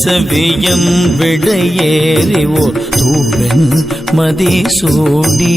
செவியன் விடையேறி ஓர் தூவென் ஒருவன் மதிசூடி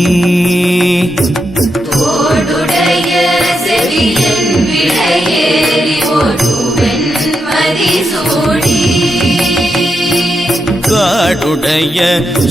காடுடைய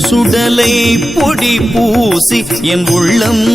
சுடலை பொடி பூசி என் உள்ளம்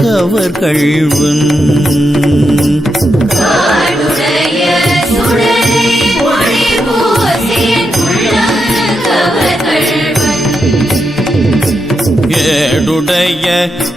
கவர்கள்வன் காடுடைய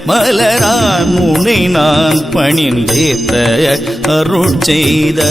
மலரான் முனை நான் பணிந்தேத்த அருள் செய்த.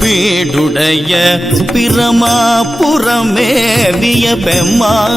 பேடுடைய பிரமா உனை நான் பணிந்தேத்த பெம்மானிவனன்று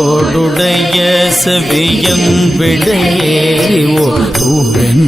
ஓடுடைய செவியம் விடையேறி ஓடுவன்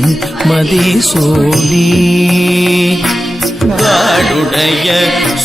மதிசூடி காடுடைய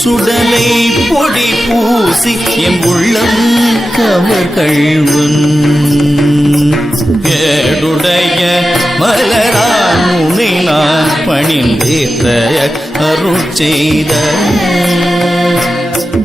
சுடலை பொடி பூசி என் உள்ளம் கவர் கழுவன் ஏடுடைய மலரான் உனை நான் பணிந்தேத்த அருள் செய்த.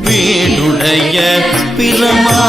வீடுடைய பிரமா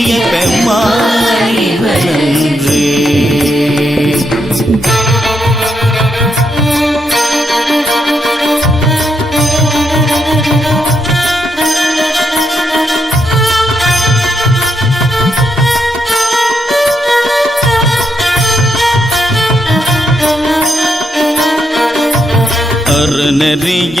அருணறிய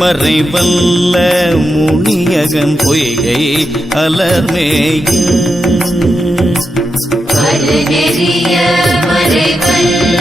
மறைவல்ல முனியகன் பொய்கை அலர்மேய அருநெறிய மறைவல்ல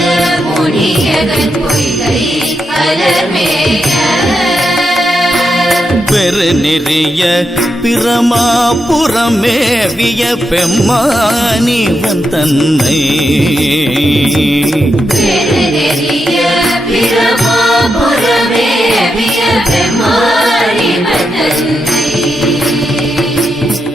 முனியகன் பொய்கை அலர்மேய பெருநெறிய பிரமாபுரமேவிய பெம்மானிவன் தன்னை பெருநெறிய பிரமாபுரமேவிய பெம்மானி மன்னன்னை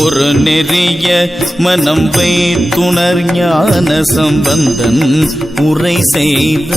ஒரு நெறிய மனம் வைத்துணர் ஞான சம்பந்தன் உரை செய்த.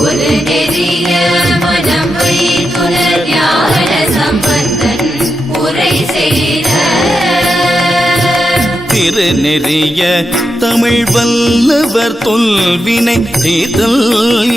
ஒரு நெறிய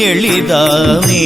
எளிதாவே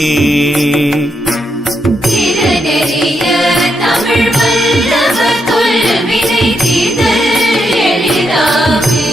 திருநெறிய தமிழ் வல்லவர் தொல்வினை தீர்த்தல் எளிதாமே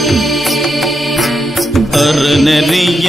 அருணறிய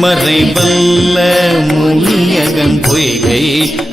மறைவல்ல மொழியகன் பொய்கை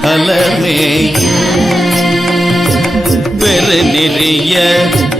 அலர்மேய பெருநெறிய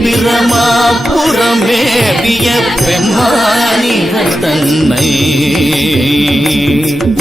பிரமாபுரமேவிய பெம்மானிகள் தன்னை.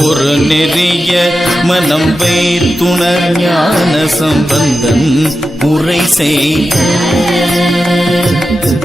ஒரு நெறிய மனம் வைத்துணர் ஞான சம்பந்தன் உரை செய்த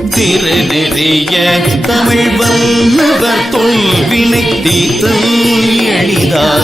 திருநெறிய தமிழ் வல்லவர் தொல்வினை தீர்த்தல் எளிதானே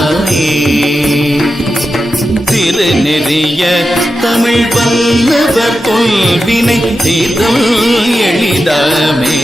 திருநெறிய தமிழ் வல்லவர் கொள்வினை தீர்த்தல் எளிதாமே.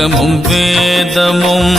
அங்கமும் வேதமும்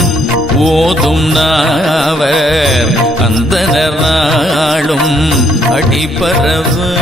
ஓதும் நாவர். அந்தனர் நாளும் அடிபரவ.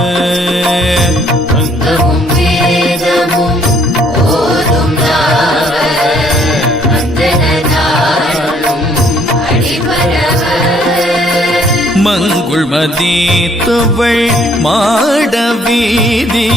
மங்குள் மதீத்தவள் மாட வீதி.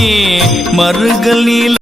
மருகல் நீல